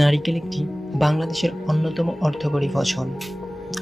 নারিকেল একটি বাংলাদেশের অন্যতম অর্থকরী ফসল।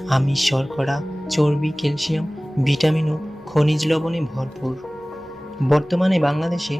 আমিষ, শর্করা, চর্বি, ক্যালসিয়াম, ভিটামিন ও খনিজ লবণে ভরপুর। বর্তমানে বাংলাদেশে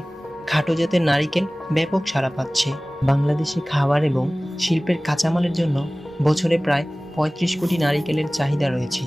খাটো জাতের নারিকেল ব্যাপক সাড়া পাচ্ছে। বাংলাদেশে খাবার এবং শিল্পের কাঁচামালের জন্য বছরে প্রায় পঁয়ত্রিশ কোটি নারিকেলের চাহিদা রয়েছে।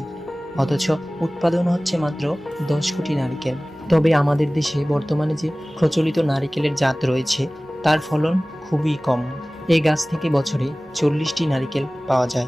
অথচ উৎপাদন হচ্ছে মাত্র দশ কোটি নারিকেল। তবে আমাদের দেশে বর্তমানে যে প্রচলিত নারিকেলের জাত রয়েছে তার ফলন খুবই কম। এই গাছ থেকে বছরে চল্লিশটি নারিকেল পাওয়া যায়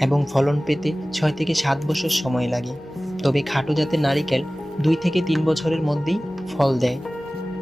এবং ফলন পেতে ছয় থেকে সাত বছর সময় লাগে। তবে খাটো জাতের নারিকেল দুই থেকে তিন বছরের মধ্যেই ফল দেয়।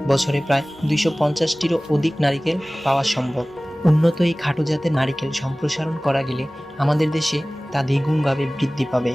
বছরে প্রায় দুইশো পঞ্চাশটিরও অধিক নারিকেল পাওয়া সম্ভব। উন্নত এই খাটো জাতের নারিকেল সম্প্রসারণ করা গেলে আমাদের দেশে তা দ্বিগুণভাবে বৃদ্ধি পাবে।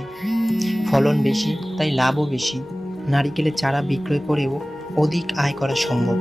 ফলন বেশি, তাই লাভও বেশি। নারিকেলের চারা বিক্রয় করেও অধিক আয় করা সম্ভব।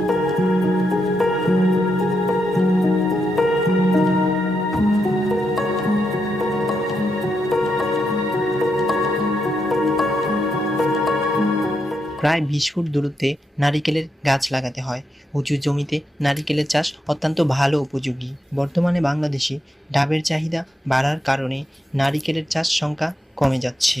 প্রায় বিশ ফুট দূরত্বে নারিকেলের গাছ লাগাতে হয়। উঁচু জমিতে নারিকেলের চাষ অত্যন্ত ভালো উপযোগী। বর্তমানে বাংলাদেশে ডাবের চাহিদা বাড়ার কারণে নারিকেলের চাষ সংখ্যা কমে যাচ্ছে।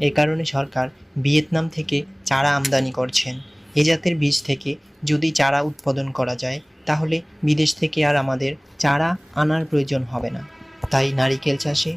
এ কারণে সরকার ভিয়েতনাম থেকে চারা আমদানি করছেন। এ জাতের বীজ থেকে যদি চারা উৎপাদন করা যায়, তাহলে বিদেশ থেকে আর আমাদের চারা আনার প্রয়োজন হবে না। তাই নারিকেল চাষে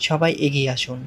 সবাই এগিয়ে আসুন।